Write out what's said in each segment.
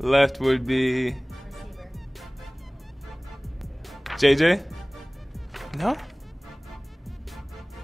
Left would be JJ. No.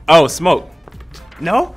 Oh, smoke. No.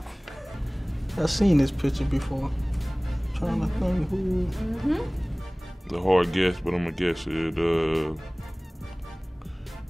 I've seen this picture before. trying to think who. The hard guess, but I'm gonna guess it. Uh,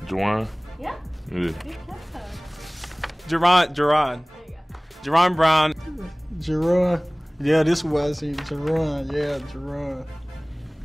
Juwan. Yeah. Yeah. Good job. Jaron. Jaron. There you go. Jaron Brown. Jaron. Yeah, this was in Jaron. Yeah, Jaron.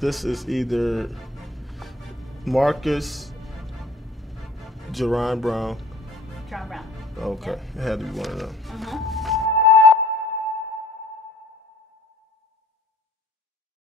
This is either Marcus, Jaron Brown. John Brown. Okay, it had to be one of them. Uh-huh.